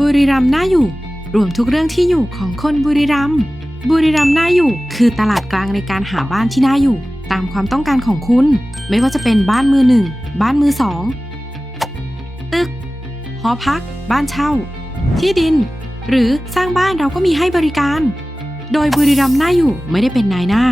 บุรีรัมย์น่าอยู่ รวมทุกเรื่องที่อยู่ของคนบุรีรัมย์บุรีรัมย์น่าอยู่ คือตลาดกลางในการหาบ้านที่น่าอยู่ ตามความต้องการของคุณ ไม่ว่าจะเป็นบ้านมือหนึ่งบ้านมือสองตึก หอพัก บ้านเช่า ที่ดิน หรือสร้างบ้านเราก็มีให้บริการ โดยบุรีรัมย์น่าอยู่ไม่ได้เป็นนายหน้า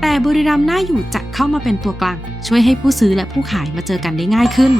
แต่บุรีรัมย์น่าอยู่จะเข้ามาเป็นตัวกลาง ช่วยให้ผู้ซื้อและผู้ขายมาเจอกันได้ง่ายขึ้น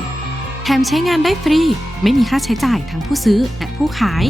แถมใช้งานได้ฟรี ไม่มีค่าใช้จ่ายทั้งผู้ซื้อและผู้ขาย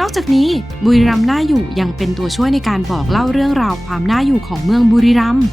นอกจากนี้บุรีรัมย์น่าอยู่ยังเป็นตัวช่วยในการบอกเล่าเรื่องราวความน่าอยู่ของเมืองบุรีรัมย์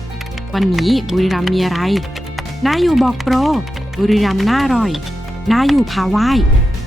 วันนี้บุรีรัมย์มีอะไรน่าอยู่บอกโปร บุรีรัมย์น่าอร่อยน่าอยู่พาไหว้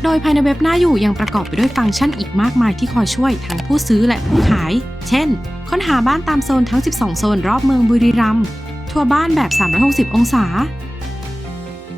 โดยภายในเว็บน่าอยู่ยังประกอบไปด้วยฟังก์ชันอีกมากมายที่คอยช่วยทั้งผู้ซื้อและผู้ขาย เช่น ค้นหาบ้านตามโซนทั้ง 12 โซนรอบเมืองบุรีรัมย์ ทัวร์บ้านแบบ 360 องศา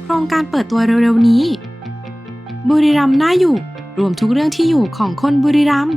โครงการเปิดตัวเร็วๆนี้ บุรีรัมย์น่าอยู่ รวมทุกเรื่องที่อยู่ของคนบุรีรัมย์